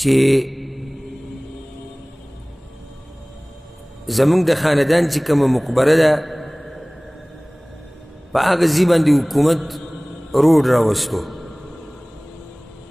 چې زمونږ د خاندان چې کومه مقبره ده په هغه ځي باندې حکومت روډ راوستو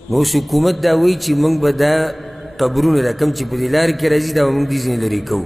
نو اوس حکومت دا وایي چې موږ به دا قبرونه دا کوم چې په دې لارې کې راځي دا به موږ دې ځینې لرې کوو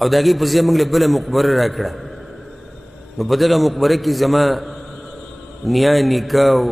او د هغې په ځای موږ له بله مقبره راکړه نو په دغه مقبره کې زما نیا نیکه او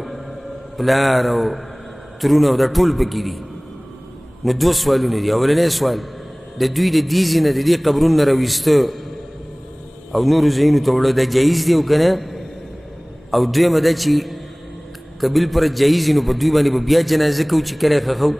پلار او ترونه او دا ټول پکې دي نو دوه سوالونه دي اولنی سوال د دوی د دې ځینه د دې قبرونو نه راویسته او نورو ځایونو ته وړل دا جایز دی او که نه او دویمه دا چې که بالپره جایز وي نو په دوی باندې به بیا جنازه کوو چې کله یې ښخوو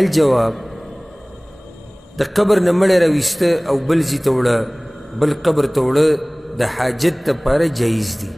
الجواب د قبر نه مړی راویسته او بل ځي ته وړه بل قبر ته وړه د حاجت لپاره جایز دي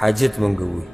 حاجت مونږ وي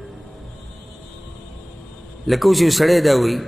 لکه اوس یو سړی دا وایي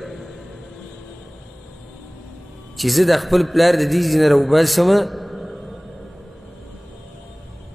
چې زه د خپل پلار د دې ځای نه راوباسم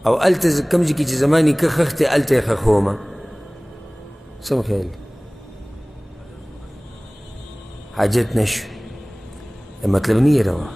او هلته کوم ځای کې چې زما نیکه ښخ دی هلته یې ښخوم څه خیال حاجت نشو مطلب نه روا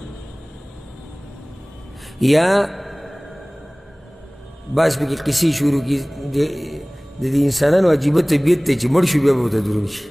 یا بعض پکې قصې شروع کی د دې انسانانو عجیبه طبیعت ته چې مړ شو بیا به ورته دروند شي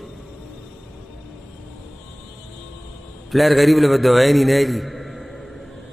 پلار غریب له به دوايانې نه اخلي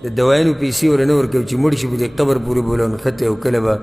د دوايانو پیسې ورله نه ورکوي چې مړ شي په دې قبر پورې به له نښتې او کله به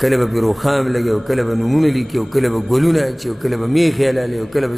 کله به پرې روښام لګي او کله به نومونه لیکي او کله به ګلونه اچي او کله به میښې حلالوي او کله به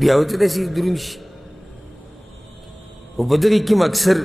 بیا ورته داسې دروند شي او په دغې کې هم اکثر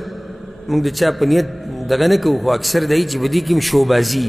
موږ د چا په نیت دغه نه کوو خو اکثر دی چې په دې کې هم شوبازي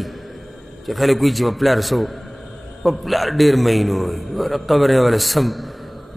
چې خلک وایي چې په پلار څه په پلار ډېر مین وایي وره قبر یې ولا سم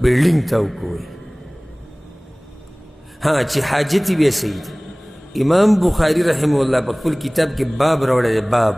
بلډینګ ته وکوي ها چې حاجت یې بیا صحیح دی امام بخاری رحم الله په خپل کتاب کې باب راوړی دی باب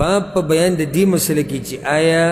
باب په بیان د دې مسله کې چې آیا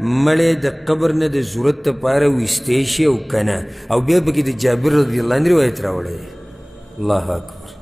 مړی د قبر نه د ضرورت لپاره ویستی شي او که نه او بیا پکې د جابر رضی الله عنه روایت راوړی الله اکبر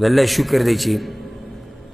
د الله شکر دی چې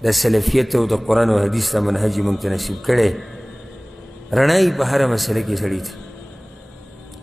د سلفیت او د قرآن او حدیث ته منهج یې موږ ته نصیب کړی رڼا یې په هره مسله کې سړي ته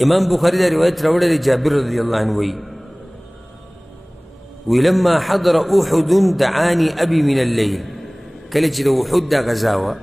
امام بخاري دا روایت راوړی دی جابر رضی الله عنه وایي وی لما حضر احد دعانی ابي من الليل کله چې د احد دا غزا وه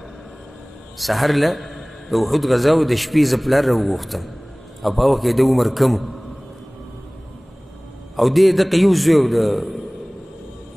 سهر له د احد غزا و د شپې زه پلار راوغوښتم او په هغه کې د عمر کم او دې دقه یو زوی و د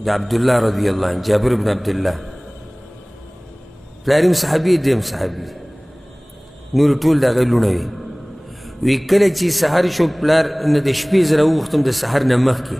د عبدالله رضی الله عنه جابر بن عبدالله پلار هم صحابي دی هم صحابي نور ټول د هغه لوڼه وي وی کله چې سحر شو پلار نه د شپې زره وختم د سحر نه مخکې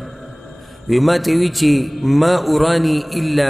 وی ما ته وی چې ما ارانی الا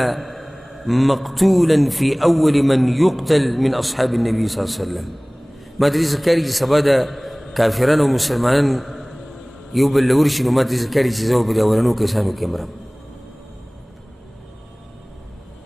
مقتولا في اول من يقتل من اصحاب النبي صلى الله عليه وسلم ما ته داسې ښکاري چې سبا د کافران او مسلمانان یو بل له ورشي نو ما ته داسې ښکاري چې زه به په دې اولنو کسانو کې مرم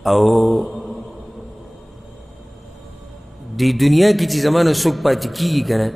او د دنیا کې چې زمانه څوک پاتې کیږي که نه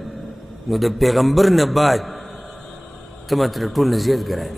نو د پیغمبر نه بعد ته ما تر ټول نه زیات ګران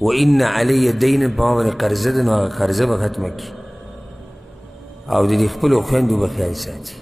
و ان علی دین په ما باندې قرضه ده نو هغه قرضه به ختمه کړي او د دې خپلو خویندو به خیال ساتي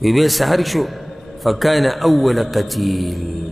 وی بیا سهار شو فکان اول قتیل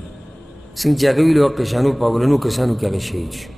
څنګه چې هغه ویلو هغه شانو په اولنو کسانو کې هغه شهید شو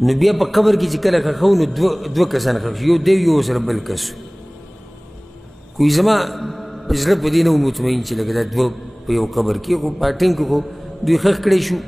نو بیا په قبر کې چې کله ښخو نو دوه کسان ښخ شو یو دی یو سره بل کس کوی زما په زړه په دې نه مطمئن چې لکه دا دوه په یو قبر کې خو پاټینګ خو دوی خښ کړی شو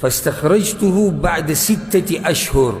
فاستخرجته بعد ستة اشهر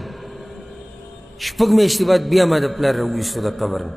شپږ میاشتې بعد بیا ما د پلار راوویستو د قبر نه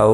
او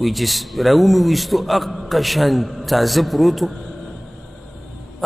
وی چې راومی وستو اقا شان تازه پروتو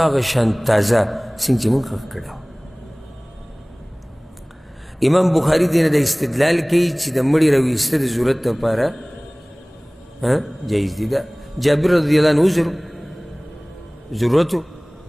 اغا شان تازه سنگ چې مونږ خخ کړو امام بخاری دینه د استدلال کوي چې د مړی راویسته د ضرورت لپاره جایز دي دا جابر رضی الله عنه عذر ضرورت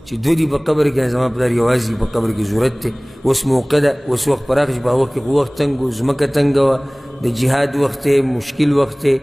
چې دوی دي په قبر کې زما پلار یوازې دي په قبر کې ضرورت دی اوس موقع ده اوس وخت پراخ شي په هغه وخت کې خو وخت تنګ و ځمکه تنګه وه د جهاد وخت دی مشکل وخت دی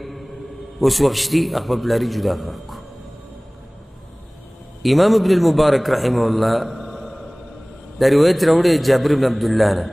اوس وخت شتي خپل پلار یې جدا کړه امام ابن المبارک رحمه الله دا روایت راوړی جابر بن عبدالله نه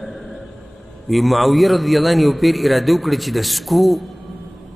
وی معاویه رضی الله عنه یو پیر اراده وکړه چې د سکو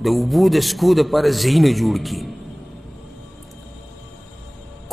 د اوبو د سکو دپاره ځایونه جوړ کړي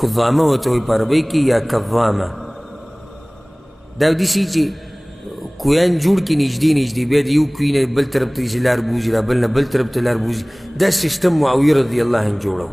کظامه ورته وایي په عربۍ کې یا کظامه دا داسې چې کویان جوړ کړي نږدې نږدې بیا د یو کوی نه بل طرف ته داسې لار بوځي را بل نه بل طرف ته لار بوځي دا سیستم معاویه رضی الله عنه جوړو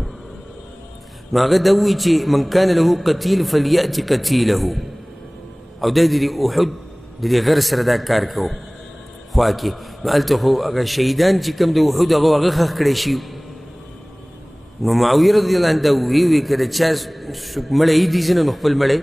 نو هغه دا وایي چې من کان له قتیل فلیأتي قتیله او دا د احد د دې غر سره دا کار کو خوا کې نو هلته خو هغه شهیدان چې کوم د احد هغه هغه ښخ کړی شي نو معاویه رضی الله عنه دا وی وی که د چا څوک مړی یي دیځي نه نو خپل مړی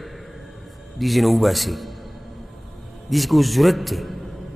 دیځي نه وباسي دیځي کې اوس ضرورت دی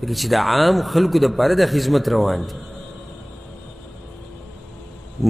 ځکه چې د عام خلکو دپاره دا خدمت روان دی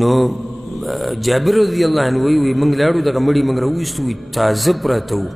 نو جابر رضی الله عنه وی وی موږ لاړو دغه مړي موږ راوویستو وي تازه پراته وو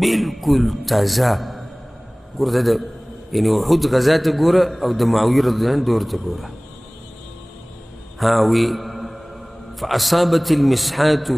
بلکل تازه ګوره د یعنې احد غزا ته ګوره او د معاویه رضی الله عنه دور ته ګوره هاوي فاصابت المسحات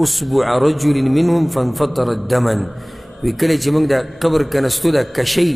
اصبع رجل منهم فانفطرت دما وی کله چې موږ د قبر کنستو د کشي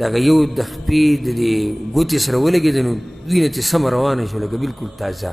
دغه یو د خپې د دې ګوتې سره ولګېد نو وینه چې سمه روانه شوه لکه بلکل تازه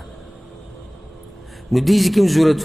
نو دې ځکه هم ضرورت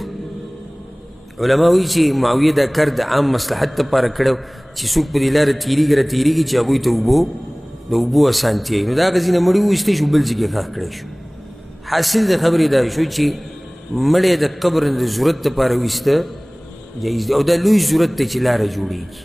علما وایي چې معاویه دا کار د عام مصلحت لپاره کړی چې څوک په دې لاره تېرېږي را تېرېږي چې هغوی ته اوبو د اوبو اسانتیا وي نو د هغه ځای نه مړی وویستی شو بل ځای کې ښخ کړی شو حاصل د خبرې دا شو چې مړی د قبر د ضرورت لپاره ویسته جایز دی او دا لوی ضرورت دی چې لاره جوړېږي